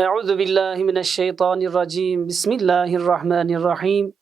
Euzu billahi mineşşeytanirracim. Bismillahirrahmanirrahim.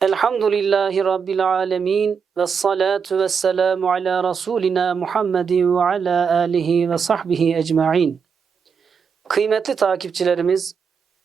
Elhamdülillahi rabbil alamin ve salatu vesselamu ala rasulina Muhammedin ve ala alihi ve sahbihi ecmaîn. Kıymetli takipçilerimiz,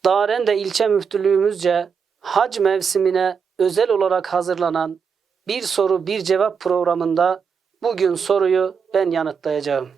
Darende ilçe müftülüğümüzce hac mevsimine özel olarak hazırlanan bir soru bir cevap programında bugün soruyu ben yanıtlayacağım.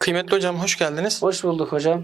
Kıymetli hocam hoş geldiniz. Hoş bulduk hocam.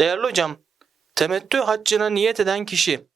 Değerli hocam, temettü haccına niyet eden kişi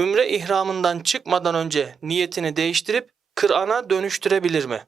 ümre ihramından çıkmadan önce niyetini değiştirip Kır'an'a dönüştürebilir mi?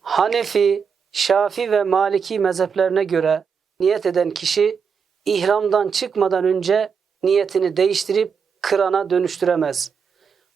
Hanefi, Şafi ve Maliki mezheplerine göre niyet eden kişi ihramdan çıkmadan önce niyetini değiştirip kırana dönüştüremez.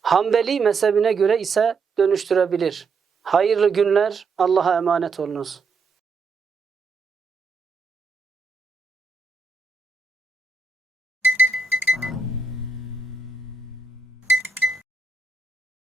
Hanbeli mezhebine göre ise dönüştürebilir. Hayırlı günler, Allah'a emanet olunuz.